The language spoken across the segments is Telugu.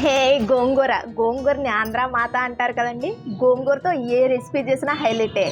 హే గోంగూర. గోంగూరని ఆంధ్ర మాత అంటారు కదండి. గోంగూరతో ఏ రెసిపీ చేసినా హైలైటే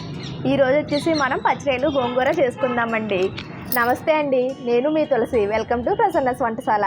ఈరోజు వచ్చేసి మనం పచ్చిరేలు గోంగూర చేసుకుందామండి. నమస్తే అండి నేను మీ తులసి. వెల్కమ్ టు ప్రసన్నస్ వంటశాల.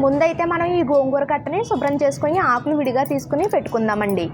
ముందైతే మనం ఈ గోంగూర కట్టని శుభ్రం చేసుకొని ఆకులు విడిగా తీసుకుని పెట్టుకుందామండి.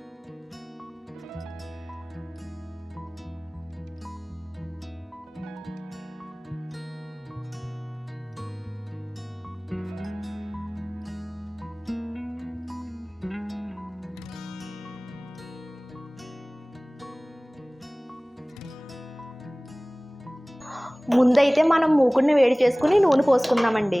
ముందైతే మనం మూకుడిని వేడి చేసుకుని నూనె పోసుకుందామండి.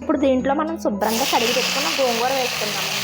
ఇప్పుడు దీంట్లో మనం శుభ్రంగా కడిగి పెట్టుకున్న గోంగూర వేసుకుందామండి.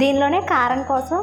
దీనిలోనే కారం కోసం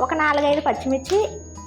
ఒక నాలుగైదు పచ్చిమిర్చి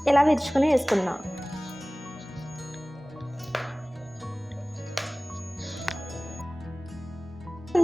ఇలా విరుచుకుని వేసుకుందాం.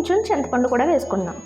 కొంచెం చింతపండు కూడా వేసుకుందాం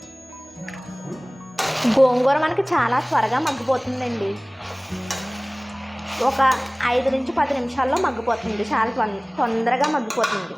గోంగూర మనకి చాలా త్వరగా మగ్గిపోతుందండి. ఒక ఐదు నుంచి పది నిమిషాల్లో మగ్గిపోతుంది. చాలా తొం- తొందరగా మగ్గిపోతుంది.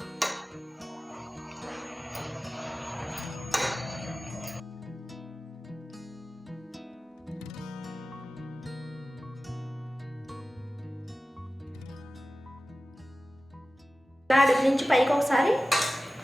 అడుగు నుంచి పైకి ఒకసారి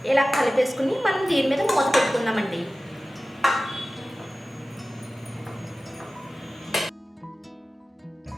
ఇలా కలిపేసుకుని మనం దీని మీద మూత పెట్టుకుందామండి.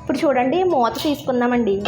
ఇప్పుడు చూడండి మూత తీసుకుందామండి.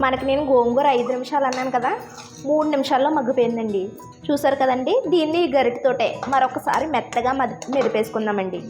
మనకి నేను గోంగూర ఐదు నిమిషాలు అన్నాను కదా మూడు నిమిషాల్లో మగ్గిపోయిందండి. చూసారు కదండి దీన్ని గరిటతోటే మరొకసారి మెత్తగా మది మెదిపేసుకుందామండి.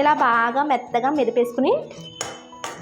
ఇలా బాగా మెత్తగా మెదిపేసుకుని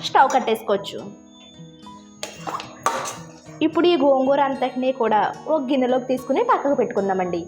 స్టవ్ కట్టేసుకోవచ్చు. ఇప్పుడు ఈ గోంగూర అంతటినీ కూడా ఒక గిన్నెలోకి తీసుకుని పక్కకు పెట్టుకుందామండి.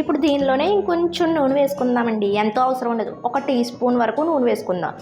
ఇప్పుడు దీనిలోనే ఇంకొంచెం నూనె వేసుకుందామండి. ఎంతో అవసరం ఉండదు. ఒక టీ స్పూన్ వరకు నూనె వేసుకుందాం.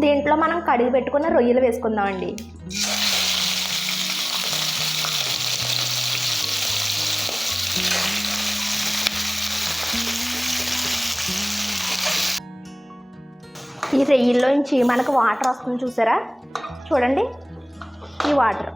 దీంట్లో మనం కడిగి పెట్టుకున్న రొయ్యలు వేసుకుందామండి. ఈ రొయ్యల్లోంచి మనకు వాటర్ వస్తుంది చూసారా? చూడండి. ఈ వాటర్.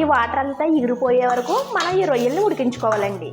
ఈ వాటర్ అంతా ఎగిరిపోయే వరకు మనం ఈ రొయ్యల్ని ఉడికించుకోవాలండి.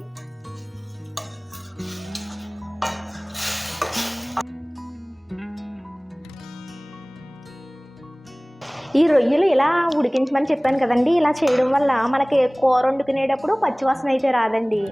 ఈ రొయ్యలు ఇలా ఉడికించమని చెప్పాను కదండి. ఇలా చేయడం వల్ల మనకి కూర వండుకునేటప్పుడు పచ్చివాసన అయితే రాదండి.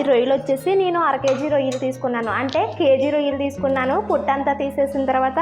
ఈ రొయ్యలు వచ్చేసి నేను అర కేజీ రొయ్యలు తీసుకున్నాను. అంటే కేజీ రొయ్యలు తీసుకున్నాను. పుట్టంతా తీసేసిన తర్వాత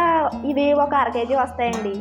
ఇవి ఒక అర కేజీ వస్తాయండి.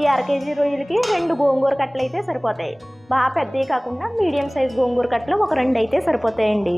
ఈ అర కేజీ రొయ్యలకి రెండు గోంగూర కట్టలు అయితే సరిపోతాయి. బాగా పెద్దవి కాకుండా మీడియం సైజ్ గోంగూర కట్టలు ఒక రెండు అయితే సరిపోతాయండి.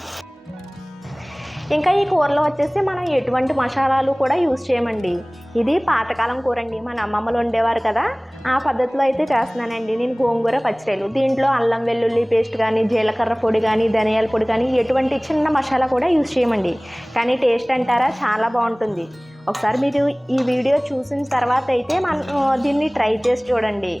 ఇంకా ఈ కూరలో వచ్చేసి మనం ఎటువంటి మసాలాలు కూడా యూజ్ చేయమండి. ఇది పాతకాలం కూర అండి మన అమ్మమ్మలు వండేవారు కదా. ఆ పద్ధతిలో అయితే చేస్తున్నానండి. నేను గోంగూర పచ్చిరేలు. దీంట్లో అల్లం వెల్లుల్లి పేస్ట్ కానీ జీలకర్ర పొడి కానీ ధనియాల పొడి కానీ ఎటువంటి చిన్న మసాలా కూడా యూజ్ చేయమండి. కానీ టేస్ట్ అంటారా? చాలా బాగుంటుంది. ఒకసారి మీరు ఈ వీడియో చూసిన తర్వాత అయితే మన దీన్ని ట్రై చేసి చూడండి.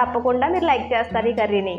తప్పకుండా మీరు లైక్ చేస్తారు ఈ కర్రీని.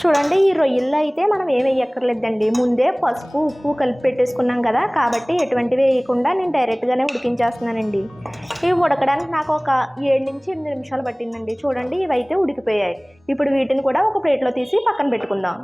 చూడండి ఈ రొయ్యల్లో అయితే మనం ఏమి వేయక్కర్లేదండి. ముందే పసుపు ఉప్పు కలిపి పెట్టేసుకున్నాం కదా కాబట్టి ఎటువంటివి వేయకుండా నేను డైరెక్ట్గానే ఉడికించేస్తున్నానండి. ఇవి ఉడకడానికి నాకు ఒక ఏడు నుంచి ఎనిమిది నిమిషాలు పట్టిందండి. చూడండి ఇవైతే ఉడికిపోయాయి. ఇప్పుడు వీటిని కూడా ఒక ప్లేట్లో తీసి పక్కన పెట్టుకుందాం.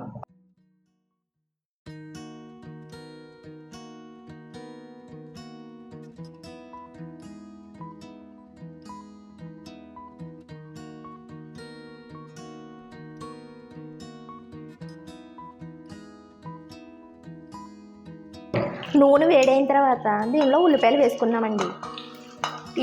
నూనె వేడైన తర్వాత దీనిలో ఉల్లిపాయలు వేసుకున్నామండి.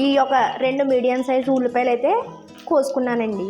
ఈ ఒక రెండు మీడియం సైజు ఉల్లిపాయలు అయితే కోసుకున్నానండి.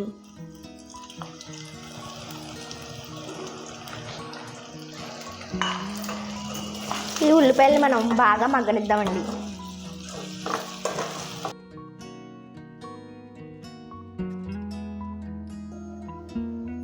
ఈ ఉల్లిపాయలు మనం బాగా మగ్గనిద్దామండి.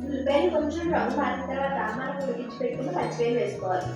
ఉల్లిపాయలు కొంచెం రంగు మారిన తర్వాత మనం ఉడికించి పెట్టుకుని పచ్చిపాయలు వేసుకోవాలి.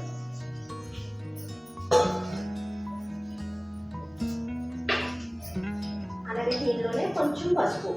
కొంచెం పసుపు.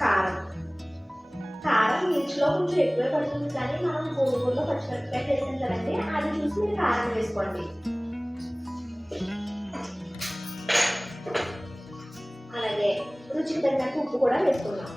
కారం. కారం నీచులో కొంచెం ఎక్కువే పడుతుంది కానీ మనం గోగుల్లో పచ్చిమిరపకాయ వేసాం కదండి అది చూసి మీరు కారం వేసుకోండి. అలాగే రుచికి తగినట్టు ఉప్పు కూడా వేసుకున్నాం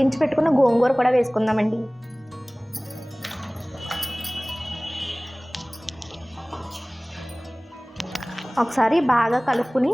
ఉడికించి పెట్టుకున్న గోంగూర కూడా వేసుకుందామండి. ఒకసారి బాగా కలుపుకుని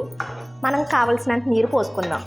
మనం కావలసినంత నీరు పోసుకుందాం.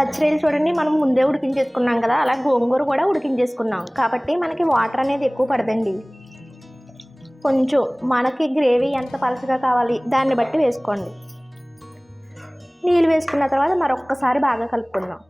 పచ్చిరొయ్యలు చూడండి మనం ముందే ఉడికించేసుకున్నాం కదా అలా గోంగూర కూడా ఉడికించేసుకున్నాం. కాబట్టి మనకి వాటర్ అనేది ఎక్కువ పడదండి. కొంచెం మనకి గ్రేవీ ఎంత పలచగా కావాలి దాన్ని బట్టి వేసుకోండి. నీళ్ళు వేసుకున్న తర్వాత మరొక్కసారి బాగా కలుపుకుందాం.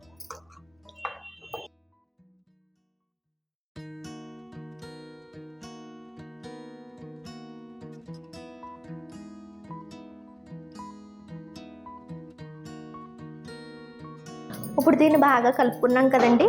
ఇప్పుడు దీన్ని బాగా కలుపుకున్నాం కదండి.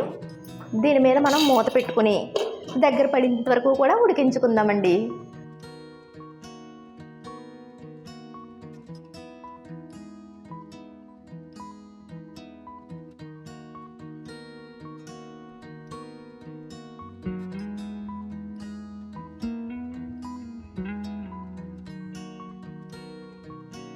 దీని మీద మనం మూత పెట్టుకుని దగ్గర పడినంత వరకు కూడా ఉడికించుకుందామండి.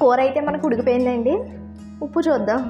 కూర అయితే మనకు ఉడికిపోయిందండి. ఉప్పు చూద్దాం.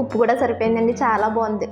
ఉప్పు కూడా సరిపోయిందండి చాలా బాగుంది.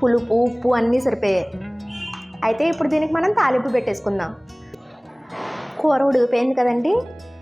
పులుపు ఉప్పు అన్నీ సరిపోయాయి. అయితే ఇప్పుడు దీనికి మనం తాలింపు పెట్టేసుకుందాం. కూర ఉడికిపోయింది కదండి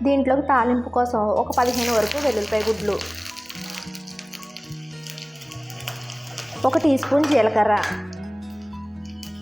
దీంట్లోకి తాలింపు కోసం ఒక పదిహేను వరకు వెల్లుల్లిపాయ గుడ్లు ఒక టీ స్పూన్ జీలకర్ర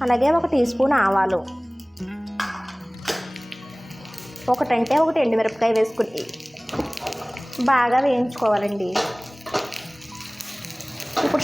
అలాగే ఒక టీ స్పూన్ ఆవాలు ఒకటంటే ఒకటి ఎండుమిరపకాయ వేసుకుని బాగా వేయించుకోవాలండి.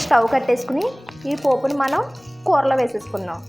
స్టవ్ కట్టేసుకుని ఈ పోపుని మనం కూరలో వేసేసుకుందాం.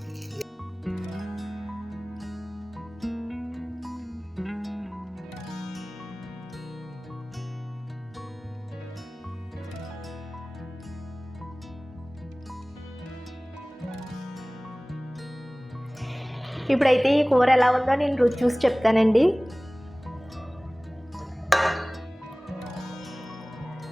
ఇప్పుడైతే ఈ కూర ఎలా ఉందో నేను రుచి చూసి చెప్తానండి.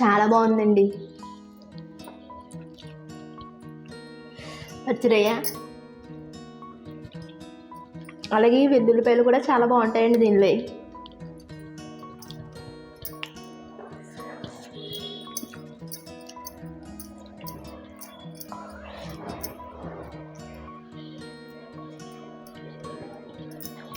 చాలా బాగుందండి. పచ్చిరయ్య. అలాగే ఈ వెల్లుల్లిపాయలు కూడా చాలా బాగుంటాయండి దీనిలో.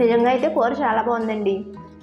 నిజంగా అయితే కూర చాలా బాగుందండి.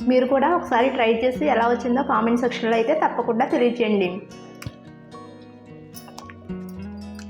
మీరు కూడా ఒకసారి ట్రై చేసి ఎలా వచ్చిందో కామెంట్ సెక్షన్లో అయితే తప్పకుండా తెలియచేయండి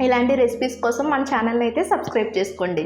ఇలాంటి రెసిపీస్ కోసం మన ఛానల్ని అయితే సబ్స్క్రైబ్ చేసుకోండి.